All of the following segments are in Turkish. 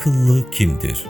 Akıllı kimdir?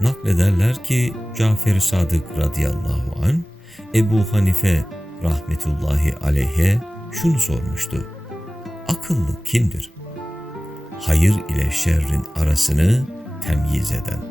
Naklederler ki Cafer-i Sadık radıyallahu an Ebu Hanife rahmetullahi aleyhe şunu sormuştu. Akıllı kimdir? Hayır ile şerrin arasını temyiz eden.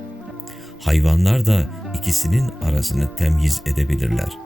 Hayvanlar da ikisinin arasını temyiz edebilirler.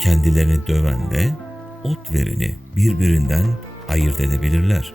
Kendilerini dövenle ot verini birbirinden ayırt edebilirler.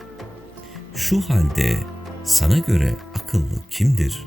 Şu halde sana göre akıllı kimdir?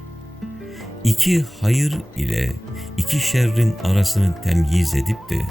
İki hayır ile iki şerrin arasını temyiz edip de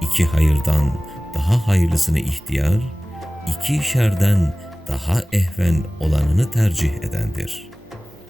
iki hayırdan daha hayırlısını ihtiyar, iki şerden daha ehven olanını tercih edendir.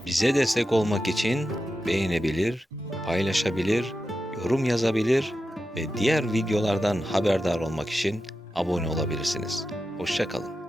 Bize destek olmak için beğenebilir, paylaşabilir, yorum yazabilir ve diğer videolardan haberdar olmak için abone olabilirsiniz. Hoşçakalın.